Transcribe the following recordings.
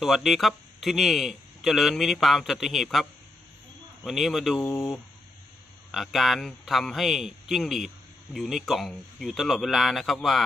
สวัสดีครับที่นี่เจริญมินิฟาร์มสัตหีบครับ วันนี้มาดูอาการทำให้จิ้งหรีดอยู่ในกล่องอยู่ตลอดเวลานะครับ ว่า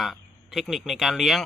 เทคนิคในการเลี้ยง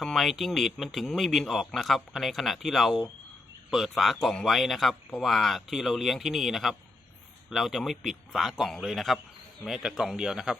ทำไมจิ้งหรีดมันถึงไม่บินออกนะครับในขณะที่เราเปิดฝากล่องไว้นะครับ เพราะว่าที่เราเลี้ยงที่นี่นะครับ เราจะไม่ปิดฝากล่องเลยนะครับ แม้แต่กล่องเดียวนะครับ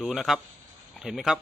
ดูนะครับ เห็นไหมครับ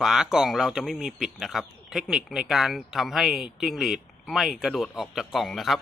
ฝากล่องเราจะไม่มีปิดนะครับ เทคนิคในการทำให้จิ้งหรีดไม่กระโดดออกจากกล่องนะครับ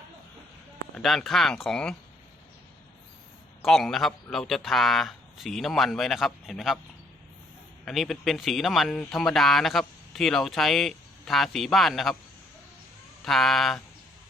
ด้านข้างของกล่องนะครับ เราจะทาสีน้ำมันไว้นะครับ เห็นไหมครับ อันนี้เป็นเป็นสีน้ำมันธรรมดานะครับ ที่เราใช้ทาสีบ้านนะครับ ทา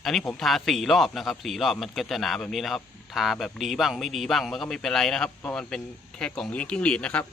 อันนี้ผมทาสี่รอบนะครับสี่รอบมันก็จะหนาแบบนี้นะครับ ทาแบบดีบ้างไม่ดีบ้างมันก็ไม่เป็นไรนะครับ เพราะมันเป็นแค่กล่องเลี้ยงจิ้งหรีดนะครับ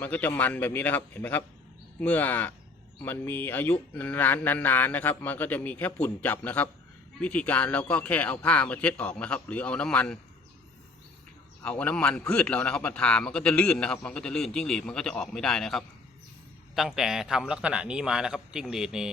มันก็จะมันแบบนี้นะครับ เห็นไหมครับ เมื่อมันมีอายุนานๆนานๆนะครับ มันก็จะมีแค่ฝุ่นจับนะครับ วิธีการเราก็แค่เอาผ้ามาเช็ดออกนะครับ หรือเอาน้ำมัน เอาน้ำมันพืชเรานะครับมาทามันก็จะลื่นนะครับ มันก็จะลื่นจิ้งหรีดมันก็จะออกไม่ได้นะครับ ตั้งแต่ทำลักษณะนี้มานะครับ จิ้งหรีดนี่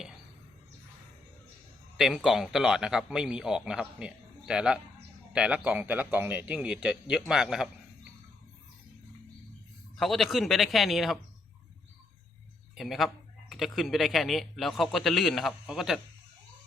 เต็มกล่องตลอดนะครับ ไม่มีออกนะครับ เนี่ย แต่ละแต่ละกล่องแต่ละกล่องเนี่ยจิ้งหรีดจะเยอะมากนะครับ เขาก็จะขึ้นไปได้แค่นี้นะครับ เห็นไหมครับ จะขึ้นไปได้แค่นี้ แล้วเขาก็จะลื่นนะครับเขาก็จะ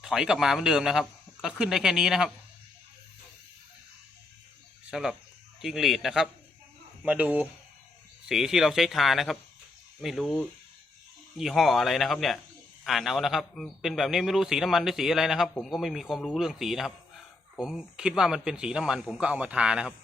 ถอยกลับมาเหมือนเดิมนะครับ ก็ขึ้นได้แค่นี้นะครับสำหรับจิ้งหรีดนะครับ มาดูสีที่เราใช้ทานะครับ ไม่รู้ยี่ห้ออะไรนะครับ เนี่ย อ่านเอานะครับ เป็นแบบนี้ไม่รู้สีน้ำมันหรือสีอะไรนะครับ ผมก็ไม่มีความรู้เรื่องสีนะครับ ผมคิดว่ามันเป็นสีน้ำมัน ผมก็เอามาทานะครับ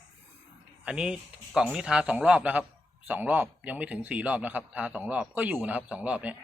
อันนี้กล่องนี้ทาสองรอบนะครับ สองรอบยังไม่ถึงสี่รอบนะครับ ทาสองรอบก็อยู่นะครับสองรอบเนี้ย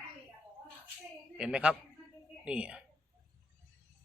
เห็นไหมครับ นี่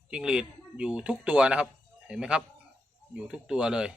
จิ้งหรีดอยู่ทุกตัวนะครับ เห็นไหมครับ อยู่ทุกตัวเลย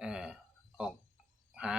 เออออกหา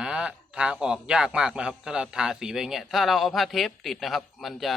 ทางออกยากมากนะครับ ถ้าเราทาสีไปเงี้ยถ้าเราเอาผ้าเทปติดนะครับ มันจะ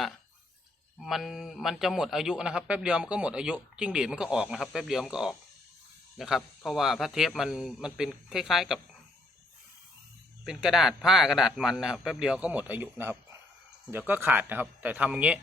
มันมันจะหมดอายุนะครับแป๊บเดียวมันก็หมดอายุจิ้งหรีดมันก็ออกนะครับแป๊บเดียวมันก็ออกนะครับ เพราะว่าผ้าเทปมันมันเป็นคล้าย ๆ กับ เป็นกระดาษผ้ากระดาษมันนะครับแป๊บเดียวก็หมดอายุนะครับ เดี๋ยวก็ขาดนะครับ แต่ทำอย่างนี้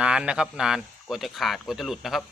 นานนะครับ นานกว่าจะขาดกว่าจะหลุดนะครับ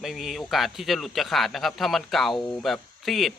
ไม่มีโอกาสที่จะหลุดจะขาดนะครับ ถ้ามันเก่าแบบซีด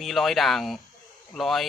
มีรอยด่างรอย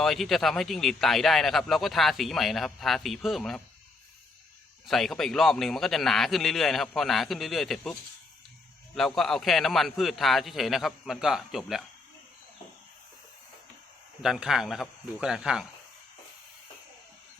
รอยที่จะทำให้จิ้งหรีดไต่ได้นะครับ เราก็ทาสีใหม่นะครับ ทาสีเพิ่มนะครับ ใส่เข้าไปอีกรอบหนึ่งมันก็จะหนาขึ้นเรื่อยๆนะครับ พอหนาขึ้นเรื่อยๆเสร็จปุ๊บ เราก็เอาแค่น้ำมันพืชทาเฉยๆนะครับ มันก็จบแล้ว ด้านข้างนะครับ ดูข้าด้านข้าง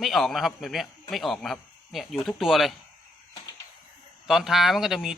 ไม่ออกนะครับแบบนี้ไม่ออกนะครับ เนี่ยอยู่ทุกตัวเลย ตอนทามันก็จะมี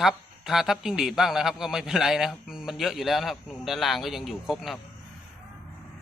ทับทาทับจิ้งหรีดบ้างนะครับ ก็ไม่เป็นไรนะครับมันเยอะอยู่แล้วนะครับนู่นด้านล่างก็ยังอยู่ครบนะครับ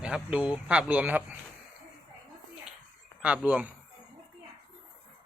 นะครับ ดูภาพรวมนะครับ ภาพรวม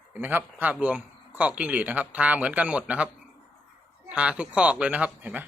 เห็นไหมครับ ภาพรวมคอกจิ้งหรีดนะครับ ทาเหมือนกันหมดนะครับ ทาทุกคอกเลยนะครับ เห็นไหม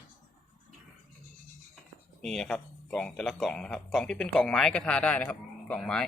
นี่นะครับ กล่องแต่ละกล่องนะครับ กล่องที่เป็นกล่องไม้ก็ทาได้นะครับ กล่องไม้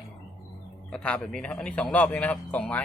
ก็ทาแบบนี้นะครับ อันนี้สองรอบเองนะครับ กล่องไม้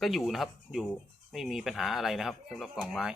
ก็อยู่นะครับ อยู่ไม่มีปัญหาอะไรนะครับสำหรับกล่องไม้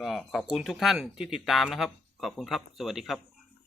ก็ขอบคุณทุกท่านที่ติดตามนะครับ ขอบคุณครับ สวัสดีครับ